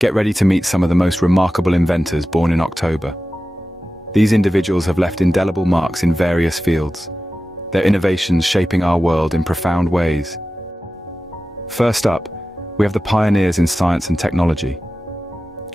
Get ready to meet some of the most remarkable inventors born in October. These individuals have left indelible marks in various fields, their innovations shaping our world in profound ways. First up, we have the pioneers in science and technology.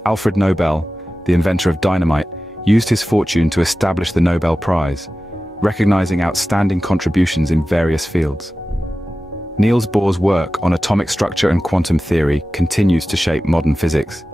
Alfred Nobel, the inventor of dynamite, used his fortune to establish the Nobel Prize, recognizing outstanding contributions in various fields. Niels Bohr's work on atomic structure and quantum theory continues to shape modern physics.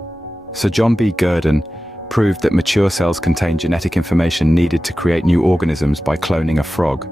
Sir John B. Gurdon proved that mature cells contain genetic information needed to create new organisms by cloning a frog.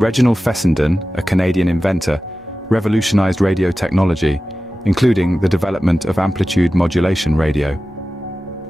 Reginald Fessenden, a Canadian inventor, revolutionized radio technology, including the development of amplitude modulation radio.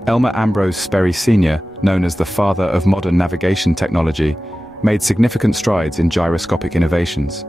Elmer Ambrose Sperry Sr., known as the father of modern navigation technology, made significant strides in gyroscopic innovations.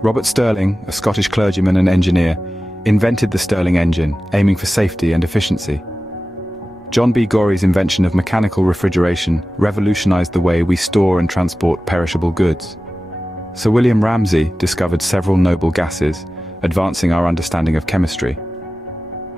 Robert Stirling, a Scottish clergyman and engineer, invented the Stirling engine, aiming for safety and efficiency. John B. Gorrie's invention of mechanical refrigeration revolutionized the way we store and transport perishable goods. Sir William Ramsay discovered several noble gases, advancing our understanding of chemistry.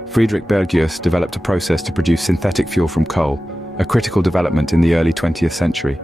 Friedrich Bergius developed a process to produce synthetic fuel from coal, a critical development in the early 20th century.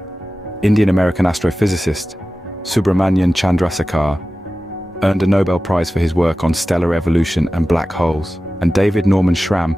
Indian-American astrophysicist Subramanian Chandrasekhar earned a Nobel Prize for his work on stellar evolution and black holes, and David Norman Schramm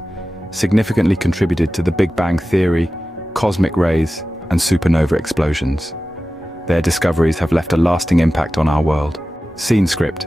significantly contributed to the Big Bang Theory, cosmic rays, and supernova explosions. Their discoveries have left a lasting impact on our world. Scene script.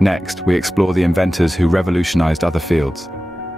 Next, we explore the inventors who revolutionized other fields.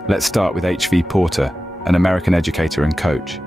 Let's start with H.V. Porter, an American educator and coach.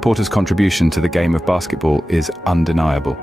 Porter's contribution to the game of basketball is undeniable.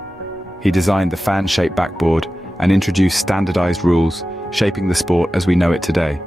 He designed the fan-shaped backboard and introduced standardized rules, shaping the sport as we know it today.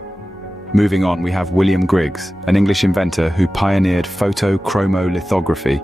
Moving on, we have William Griggs, an English inventor who pioneered photochromolithography.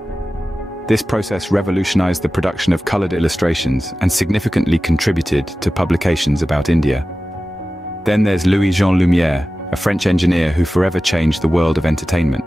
This process revolutionized the production of colored illustrations and significantly contributed to publications about India. Then there's Louis-Jean Lumière, a French engineer who forever changed the world of entertainment.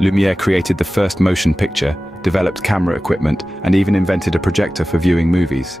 Lumière created the first motion picture, developed camera equipment, and even invented a projector for viewing movies.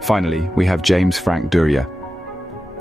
Finally, we have James Frank Duryea.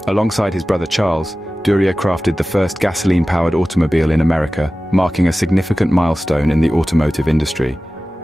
Alongside his brother Charles, Duryea crafted the first gasoline-powered automobile in America, marking a significant milestone in the automotive industry.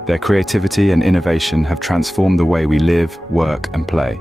Their creativity and innovation have transformed the way we live, work, and play.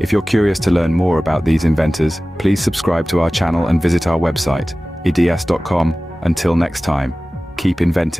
If you're curious to learn more about these inventors, please subscribe to our channel and visit our website, IDiyas.com. Until next time, keep inventing.